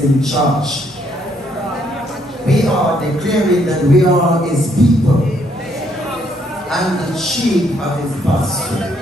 in charge. We are declaring that we are his people and the sheep of his pasture.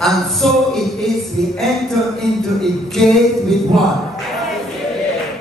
And so it is we enter into a gate with what?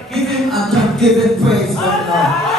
Give him a him praise for the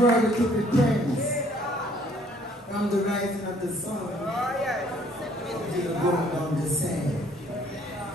Worthy to be praised. From the rising of the sun to the going down the same.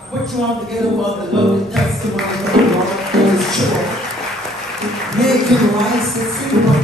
Put you all together about the lovely testimony of the Lord is true. Make it wise and simple.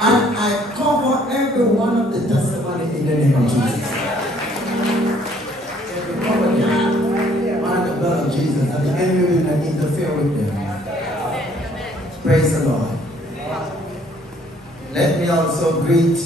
And I cover every one of the testimony in the name of Jesus. Every the blood of Jesus. And the enemy will not interfere with them. Praise the Lord. Let me also greet,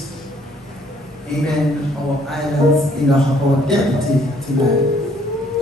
amen, our islands in our deputy tonight.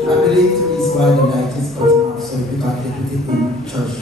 I believe to is why the light is cutting off, so we got deputy in church.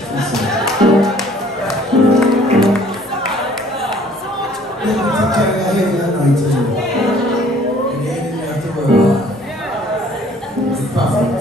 The. It's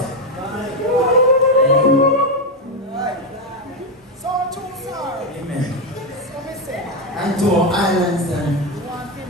islands and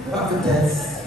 prophetess,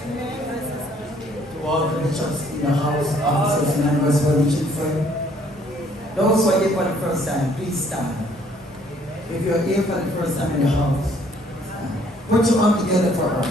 to all the bishops in the house, officers, members, well-wishing friend. Those who are here for the first time, please stand. If you're here for the first time in the house, stand. put your arm together for her.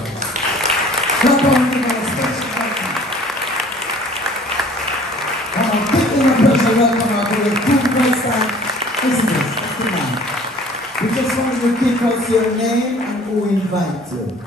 Clap on to our special welcome. Come on, give them a special welcome our the two first time visitors of us your name and who invites you.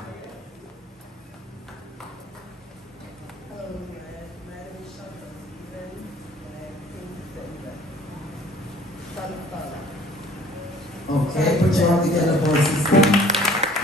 Okay, put your hand together for sister.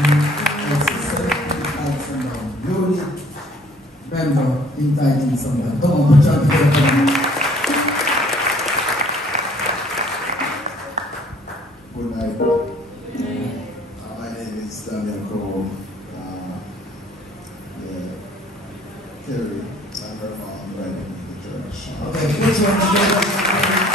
Mm, sister invite someone. Newly member inviting someone.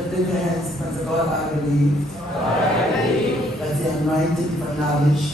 Let the hands and say, God, I believe. That the anointing for knowledge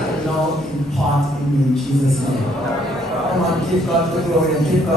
will now impart in me in Jesus' name. Come on, give God the glory and give God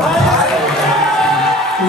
the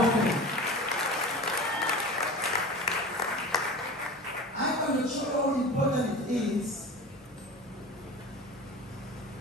glory. I'm going to show you how important it is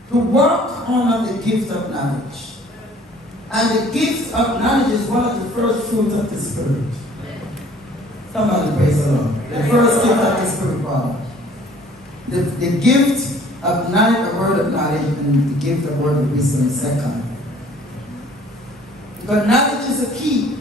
to work on the gift of knowledge. And the gift of knowledge is one of the first fruits of the Spirit. Somebody praise the Lord. The first gift of the Spirit, Father. The, the gift of knowledge, the word of knowledge, and the gift of word of wisdom is second. Because knowledge is a key.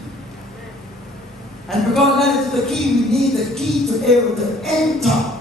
And because knowledge is the key, we need the key to be able to enter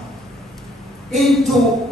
into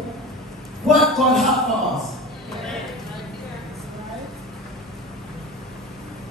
what God has for us.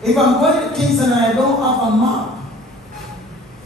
If I'm going to Kingston and I don't have a map,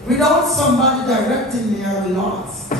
without somebody directing me, I'll be lost.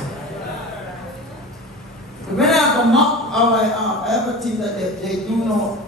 When I have a map, I, have a thing that they, they do know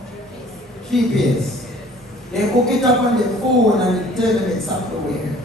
GPS. They hook it up on their phone and tell them exactly where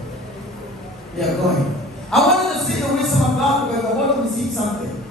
they are going. I wanted to see the wisdom of God because I wanted to see something.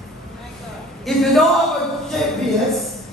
If you don't have a GPS,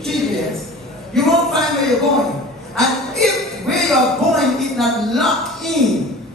GPS, you won't find where you're going. And if where you're going is not locked in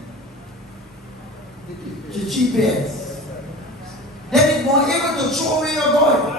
the GPS, then it won't able to show where you're going.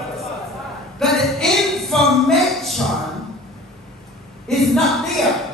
But the information is not there.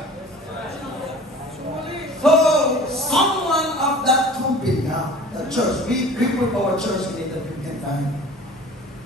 So someone of that company, now, the church, we, we put our church in it that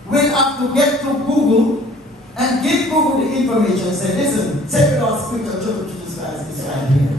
we will have to get to Google and give Google the information and say, listen, take Sacred Heart Spiritual Church of Jesus Christ is right here.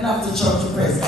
To church to praise. I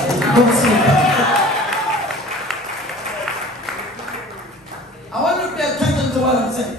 want to pay attention to what I'm saying.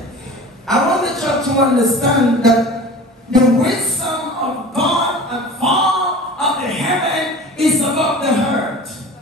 I want the church to understand that the wisdom of God and far of the heaven is above the earth.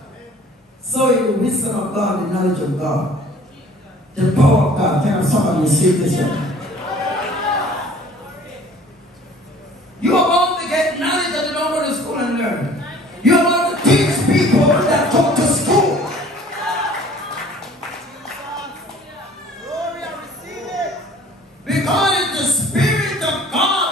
So is the wisdom of God, the knowledge of God, the power of God. Can somebody receive this one?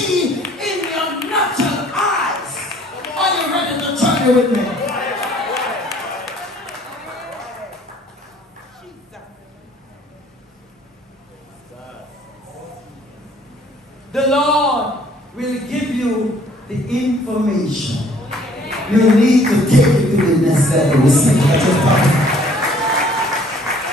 See in your natural eyes. Are you ready to me with me?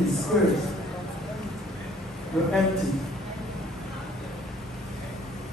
in spirit. You're empty.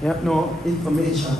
You have no information.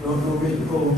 You don't know where to go.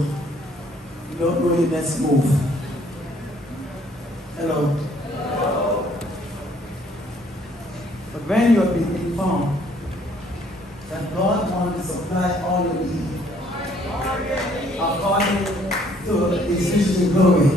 You don't know your next move. Hello. Hello. But when you have been informed that God wants to supply all your needs according to His glory,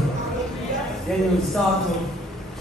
then you start to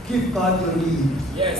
Give God your lead. Yes.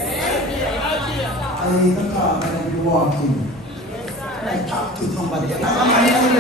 I ain't a car that I be walking. Yes, I talk to somebody. Yes. I'm my own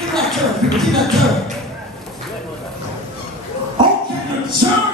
Give that church, give that church. Open your church.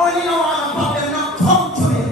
Oh, Only know all about them now come to me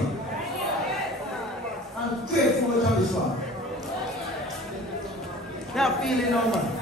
I'm grateful to this one. That feeling oh, over.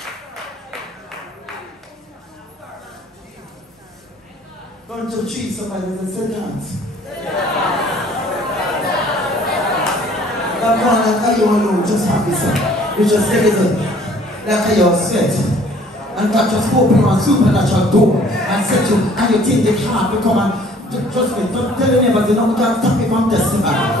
donc daal tàmmi ba mu des si maanaam.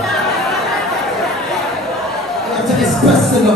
te espèce la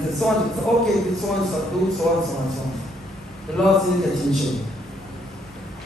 and so on, okay, this one, so do, so on, so on, so on. The Lord says attention.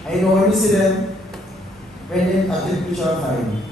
And you know when you see them, when they attend spiritual time.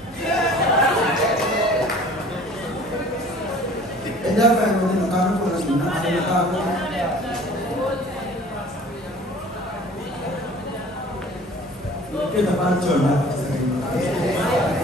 And that time when they come for us, and they come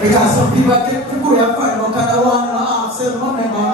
Because some people, people have found no kind of one, and I said, no, never.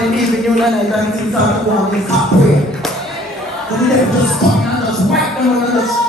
man is even united and things are going halfway. And they just come and just wipe them and just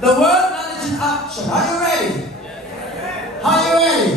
The word knowledge uh, in action. Are you ready? Are you ready?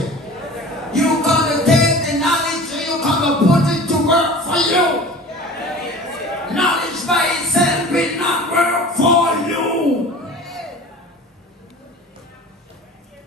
You to take the knowledge and you to put it to work for you. Knowledge by itself will not work for you.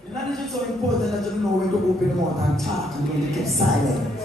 The knowledge is so important that you know when to open mouth and talk and when to get silent.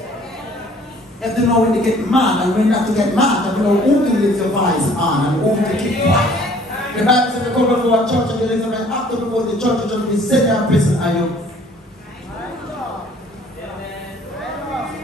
You have to know when to get mad and when not to get mad. And you know who to lift your voice on and who to keep quiet. The Bible says, you come to a church and lift up and after the church, just be there in prison. Are you?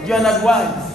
You are not wise.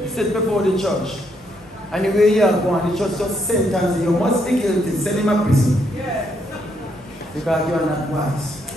You sit before the church. And the way you are going, the church just sentence you. You must be guilty. Send him a prison. Because you are not wise.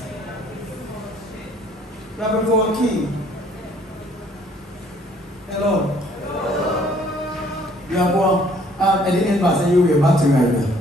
You are before a king. Hello. You are born um, at the end you were back to right.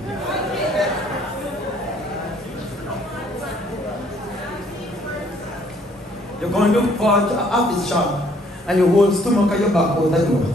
You're going to part of this shop and your whole stomach and your back out the door.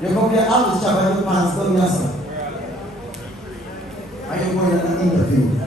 You're going to be out this shop and your pants down your side. And you're going to an interview.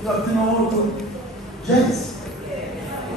You have to know how to dress,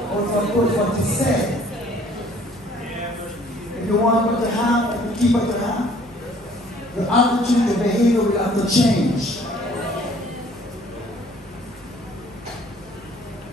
how to approach what you say. If you want what you have, you keep what you have, your attitude, your behavior will have to change.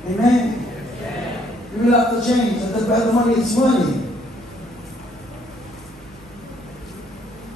Amen. Have to change. And why the money is money.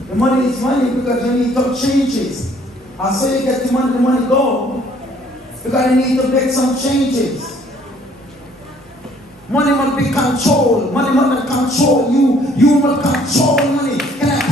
The money is money because you need to changes. And so you get the money, the money go. Because you need to make some changes. Money must be controlled. Money must control you. You must control money. Can I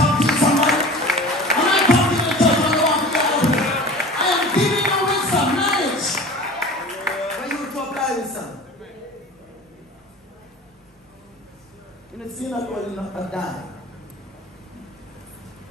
You know, see not only not a dime.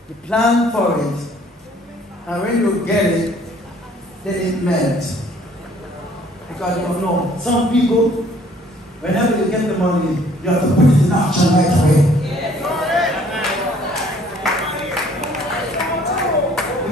You plan for it. And when you get it, then it melts. Because you know. Some people, whenever you get the money, you have to put it in action right away.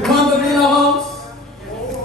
You want to build a house?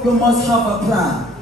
You must have a plan.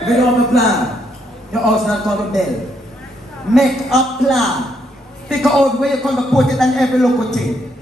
If you don't have a plan, your house not going to build. Make a plan. Figure out where you're going to put it and every local thing.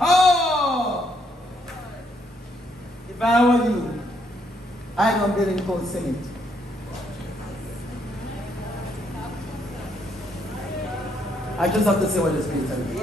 Oh! If I were you, I don't build in cold cement. I just have to say what the Spirit tells me.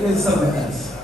There's somewhere else.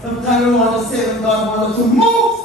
Sometimes we want to say when God wants us to move.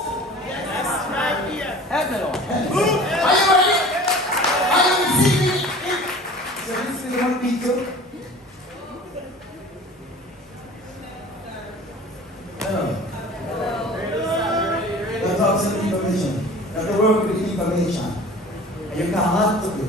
Help me, Lord. Help me. Are you ready? Are you receiving it? So this is what we do. Hello. That talks of information. That the work with information. And you can't have to do.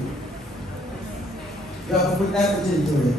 You to it.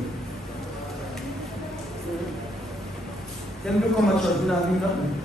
Then you come at church without doing nothing.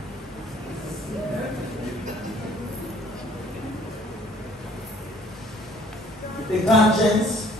The conscience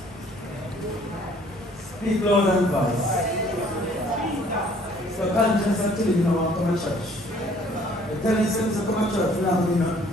speak loud and voice. So conscience are telling you now come to church. They tell you to come to church without doing nothing.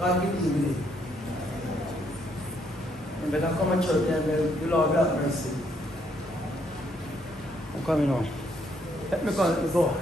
God give you the and better come and church there and the Lord have mercy. I'm coming home. Let me go. Let me go.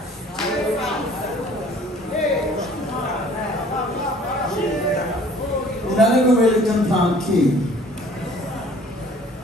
Is that like a way to can plant key?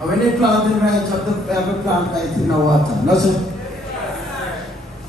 When they plant the branch of the to plant lies in the water. No sir.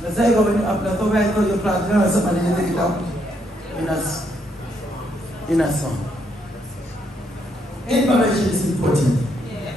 That's how you go up that's how to plant you know somebody you take it out in a in a song. Encouragement is important. Yes.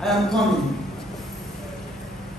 I am coming.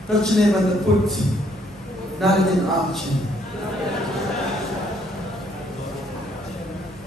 Touch name and the put Not in action.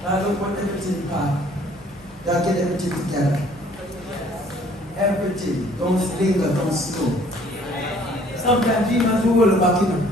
I don't want everything back. They'll get everything together. Everything. Don't linger, don't slow. Sometimes we must roll back in. You know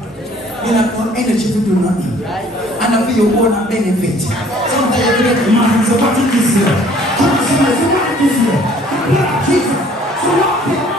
you have no energy to do nothing. And I for your own benefit. Sometimes you get the man and say, what is this here? Come see me, see what is here? Black Jesus, so what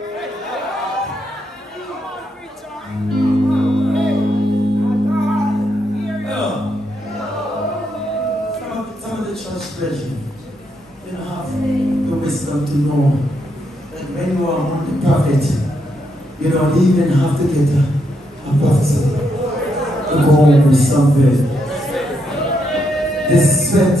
the spent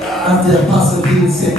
after the pastor being sick.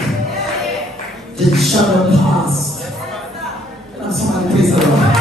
The shadow passed. And somebody praise the Lord.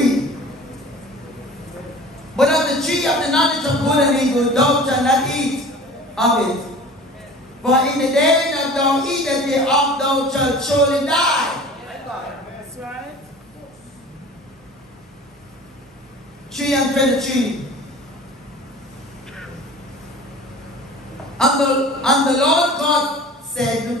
God said,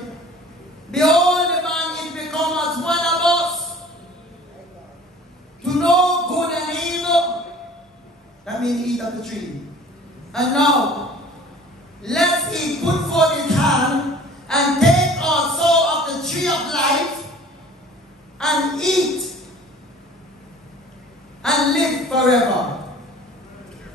Behold, the man is become as one of us to know good and evil. That means eat of the tree. And now, lest he put forth his hand and take also of the tree of life and eat and live forever.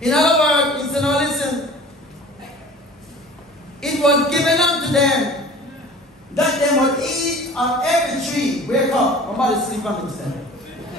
In other words, he said, now listen, it was given unto them that they would eat of every tree. Wake up. Somebody sleep on it today.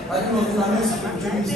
I don't know if I'm dreams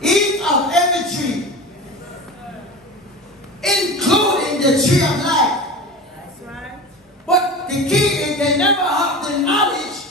Eat of every tree, including the tree of life. That's right. But the key is they never have the knowledge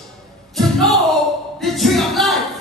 to know the tree of life.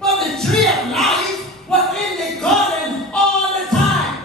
But the tree of life were in the garden all the time.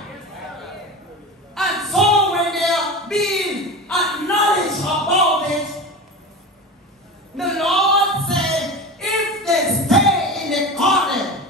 And so when they are being acknowledged about it, the Lord said, if they stay in the garden,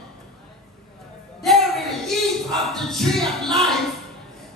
they will eat of the tree of life,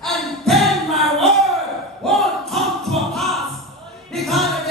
and then my word won't come to pass because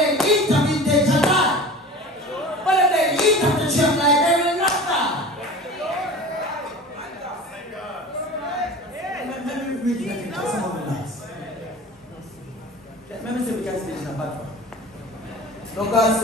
Locust.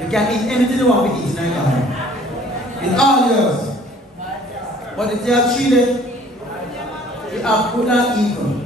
You can eat anything you want to eat, now It's all yours. But if they are treated, they are good and evil.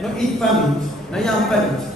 No eat famine, no young famine.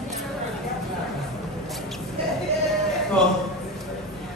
So,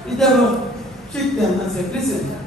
the devil tricked them and said, listen,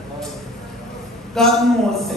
God knows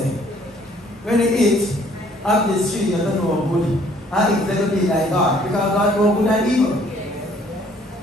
when they eat at this tree, I don't know what good I think like God, because God knows good and evil.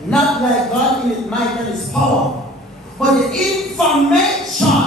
Not like God in his might and his power, but the information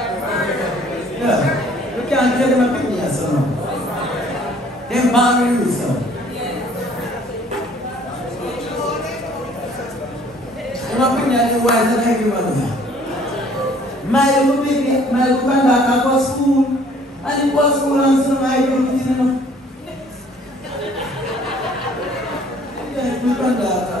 tutta andata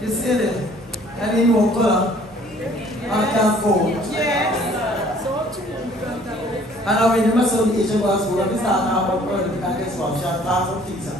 che siete eri in ancora a campo ana wani ne masa wani ishe ba su wani sa na abubuwa da ta kai su a sha ta sun fisa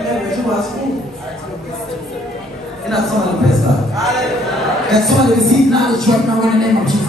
ina da shi ba su ina son alfesa ina son alfesa ina da shi wani na wani ne mutum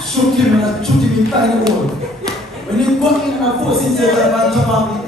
shoot him and I shoot him in tiny hole. When he got in and I forced him to the man jump out.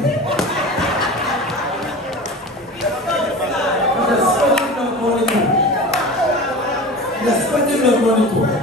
Yes, but you don't want.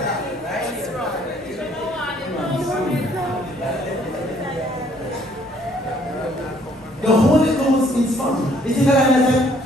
The Holy Ghost is fun. Is it that I like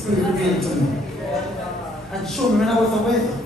Spirit revealed to me. And showed me when I was away.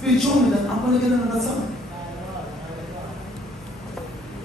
في Jonah that I'm going to get another stomach.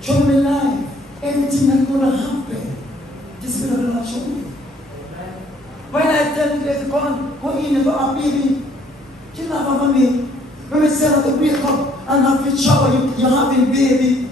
Show me life. Anything that's going to happen, this is going to show me. When I tell you that God, go in and go up, baby, you love over me. When we set up the breath up and have a shower, you, you're having baby.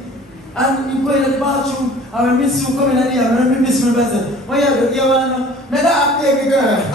And you go in the bathroom, I will miss you coming in here, I will miss my brother. Why are you here? May I have baby girl?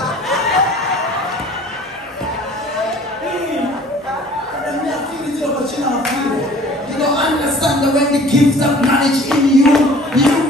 understand that when the gift of knowledge in you, you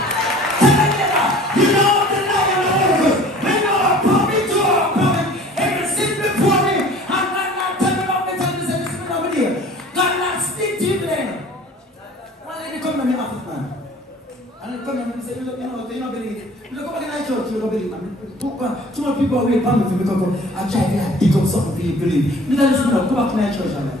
cannot believe. I mean, talk uh, many people are really bad with me. Talk about I try to beat up something for you believe. Me that is gonna come back to my church. I'm like,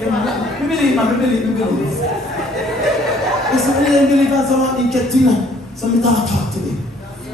yeah, me believe, man, me believe, me believe. It's only a believer someone in Ketina. So me don't talk to me.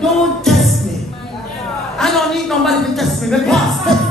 Don't test me. I don't need nobody to test me. Me pass.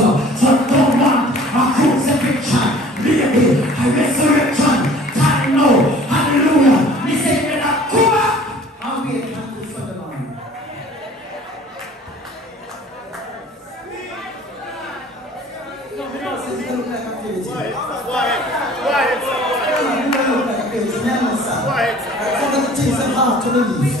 God to leave.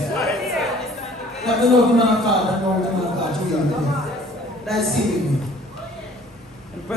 Let me know the man of God, let me know the man of God today. That's seeing me. And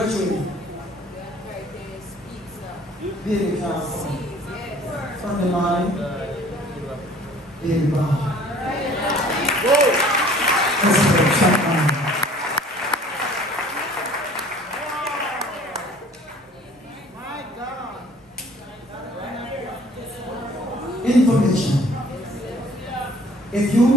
being counsel from the mind, being body.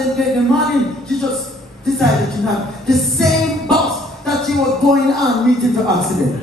And in the morning, she just decided to not. The same bus that she was going on meeting the accident.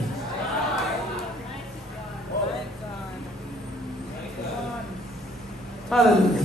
Hallelujah.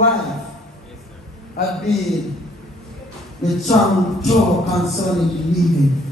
Wife had been the strong joy concerning believing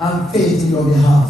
and faith in your behalf.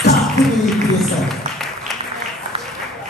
Start to believe in yourself.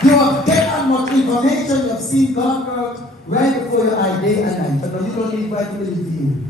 You have that much information, you have seen God work right before your day and night. But you don't need God to believe you.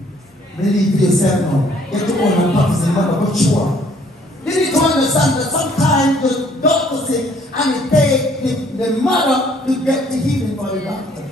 Believe yourself now. Get to own and prophecy, mother, but sure. You need to understand that sometimes the doctor sick and it takes the, the mother to get the healing for the doctor.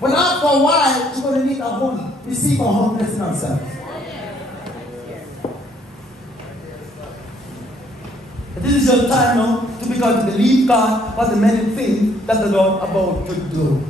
But after a while, she's going to need a home, receive a home blessing herself. This is your time now to begin to believe God for the many things that the Lord about to do.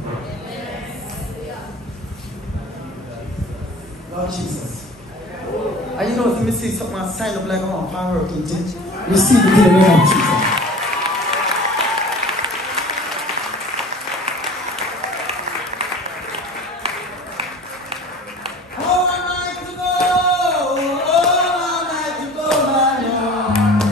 Lord Jesus. And you know, if you see something I sign up like I'm on power to receive it in the name of Jesus.